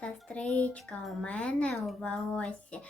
Жовта стрічка у мене у волосі.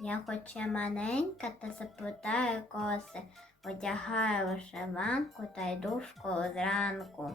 Я хоч ще маленька, та заплутаю коси, одягаю вишиванку та йду в школу зранку.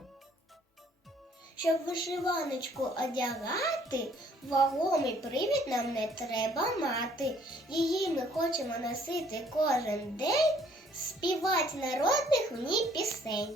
Щоб вишиваночку одягати, вагомий привід нам не треба мати. Її ми хочемо носити кожен день, співати народних в ній пісень.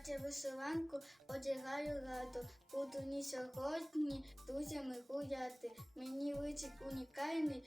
Плаття вишиванку одягаю радо, буду ні сьогодні друзями гуляти. Мені личить унікальний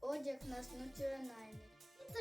одяг нас національний.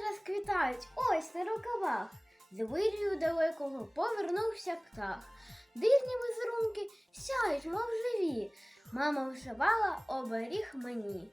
розквітають ось на рукавах. З вирію далекого повернувся птах. Дивні візерунки сяють, мов живі. Мама вишивала оберіг мені.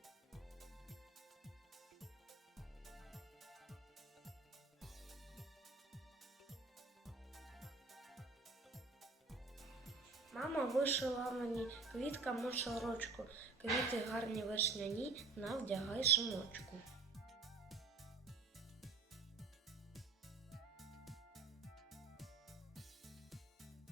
Мама вишила мені квітками шорочку, квіти гарні вишняні, навдягай шиночку.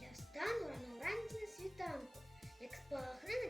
Я встану рано вранці на світанку, як спалахне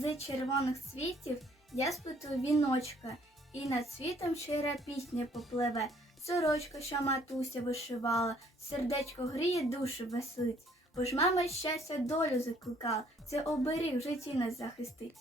З червоних цвітів я сплету віночка, і над світом щира пісня попливе. Сорочка, що матуся вишивала, сердечко гріє, душу веселить. Бо ж мама щастя долю закликала, це оберіг в житті нас захистить.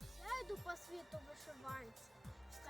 Я йду по світу вишиванці,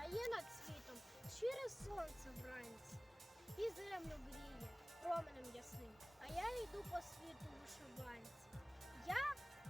встає над світом щире сонце вранці, і землю гріє променем ясним, а я йду по світу вишиванці. Я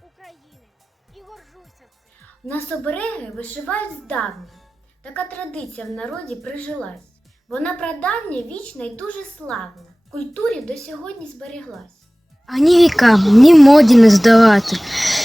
українець і горжуся цим. У нас обереги вишивають здавна. Така традиція в народі прижилась. Вона прадавня, вічна і дуже славна. В культурі до сьогодні збереглась. Ані вікам, ні моді не здолати.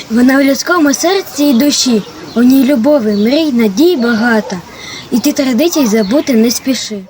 Вона в людському серці і душі, у ній любові, мрій, надій багато. І ти традицій забути не спіши.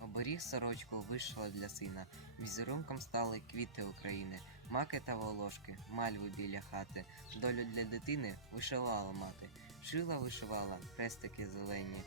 Оберіг сорочку вишила для сина. Візерунком стали квіти України, маки та волошки, мальви біля хати. Долю для дитини вишивала мати. Шила вишивала, хрестики зелені.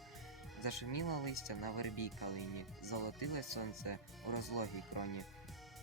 Зашуміло листя на вербій калині, золотиле сонце у розлогій кроні.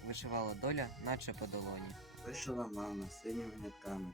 Вишивала доля, наче по долоні. Вишила мама синіми нитками,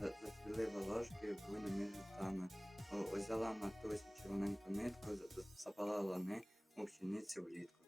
за- зацвіли волошки буйними житками. Узяла матуся червоненьку нитку, за- за- запала лани у пшениці влітку.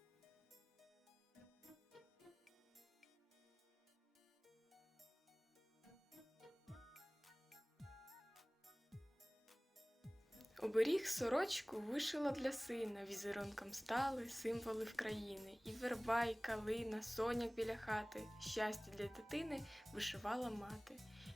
Оберіг сорочку вишила для сина, візерунком стали символи в країни. І верба, і калина, соняк біля хати, щастя для дитини вишивала мати.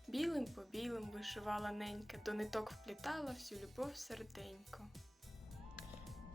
Білим по білим вишивала ненька, до ниток вплітала всю любов серденько.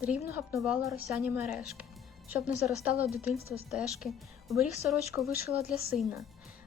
Дрібно гапнувала росяні мережки, щоб не заростало дитинство стежки. Оберіг сорочку вишила для сина.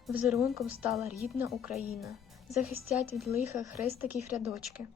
Візерунком стала рідна Україна. Захистять від лиха хрестики й рядочки.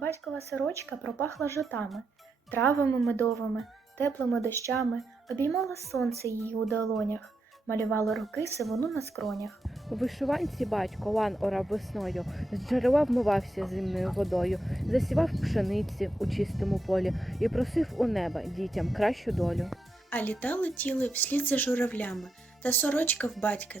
Батькова сорочка пропахла житами, травами медовими, теплими дощами, обіймала сонце її у долонях, малювало руки сивину на скронях. У вишиванці батько лан орав весною, з джерела вмивався зимною водою, засівав пшениці у чистому полі і просив у неба дітям кращу долю. А літа летіли вслід за журавлями, та сорочка в батька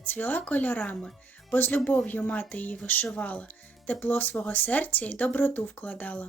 цвіла кольорами, бо з любов'ю мати її вишивала, тепло свого серця й доброту вкладала.